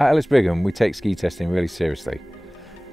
At Ellis Brigham, we take ski testing really seriously,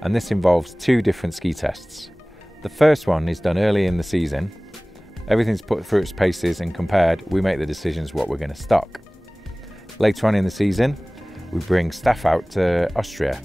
and this involves two different ski tests. The first one is done early in the season. Everything's put through its paces and compared, we make the decisions what we're going to stock. Later on in the season, we bring staff out to Austria.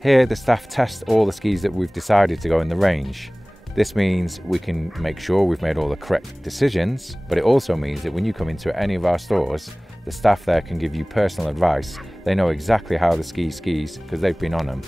Here, the staff test all the skis that we've decided to go in the range. This means we can make sure we've made all the correct decisions, but it also means that when you come into any of our stores, the staff there can give you personal advice. They know exactly how the ski skis because they've been on them.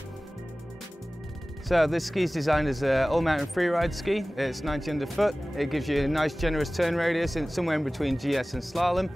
So this ski is designed as an all-mountain freeride ski. It's 90 underfoot. It gives you a nice generous turn radius in, somewhere in between GS and slalom.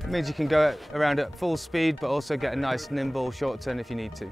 It means you can go around at full speed but also get a nice nimble short turn if you need to.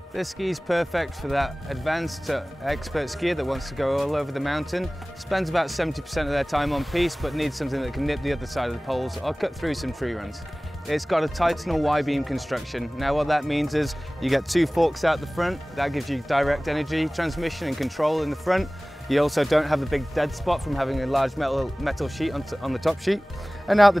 This ski is perfect for that advanced uh, expert skier that wants to go all over the mountain. Spends about 70% of their time on piste but needs something that can nip the other side of the poles or cut through some tree runs. It's got a Titanal Y-beam construction. Now what that means is you get two forks out the front. That gives you direct energy transmission and control in the front. You also don't have a big dead spot from having a large metal, metal sheet on, on the top sheet. And out the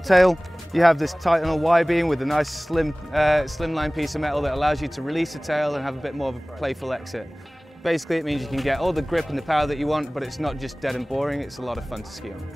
tail, you have this Titanal Y-beam with a nice slim, uh, slimline piece of metal that allows you to release the tail and have a bit more of a playful exit. Basically, it means you can get all the grip and the power that you want, but it's not just dead and boring, it's a lot of fun to ski on.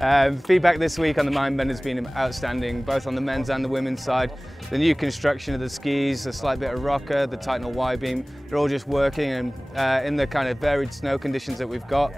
Um, feedback this week on the Mindbender has been outstanding, both on the men's and the women's side. The new construction of the skis, a slight bit of rocker, the Titanal Y-beam, they're all just working and uh, in the kind of varied snow conditions that we've got.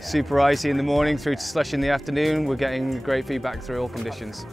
Super icy in the morning through to slush in the afternoon, we're getting great feedback through all conditions.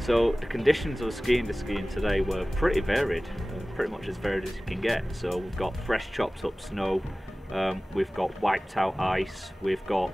So the conditions of skiing the skiing today were pretty varied, uh, pretty much as varied as you can get. So we've got fresh chopped up snow, um, we've got wiped out ice, we've got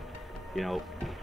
you know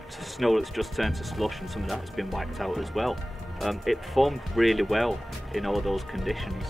snow that's just turned to slush and some of that has been wiped out as well. Um, it performed really well in all those conditions.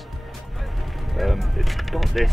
Um, it's got this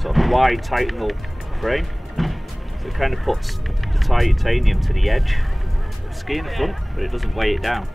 sort of wide Titanal frame, so it kind of puts the titanium to the edge of ski in the front, but it doesn't weigh it down.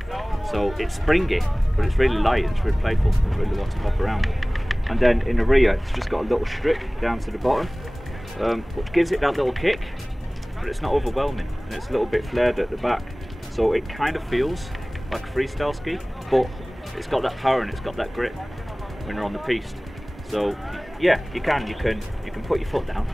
So it's springy, but it's really light, it's really playful, it really wants to pop around. And then in the rear, it's just got a little strip down to the bottom, um, which gives it that little kick, but it's not overwhelming, and it's a little bit flared at the back. So it kind of feels like a freestyle ski, but it's got that power and it's got that grip when you're on the piste. So yeah, you can, you can, you can put your foot down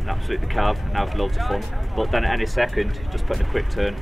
and absolutely carve and have loads of fun. But then at any second, just putting a quick turn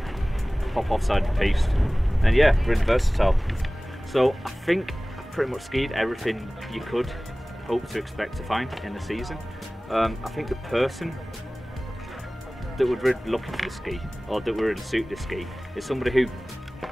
pop offside the piste. And yeah, really versatile. So I think I've pretty much skied everything you could hope to expect to find in the season. Um, I think the person that would really looking for the ski or that would really suit the ski is somebody who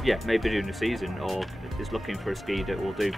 yeah, maybe doing the season or is looking for a ski that will do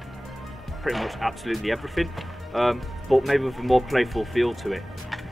pretty much absolutely everything, um, but maybe with a more playful feel to it.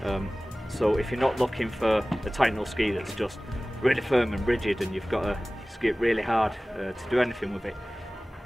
Um, so if you're not looking for a Titanal ski that's just really firm and rigid and you've got to skip really hard uh, to do anything with it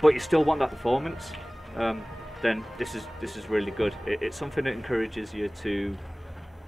but you still want that performance um, then this is this is really good. It, it's something that encourages you to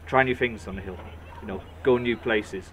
try new things on the hill you know go new places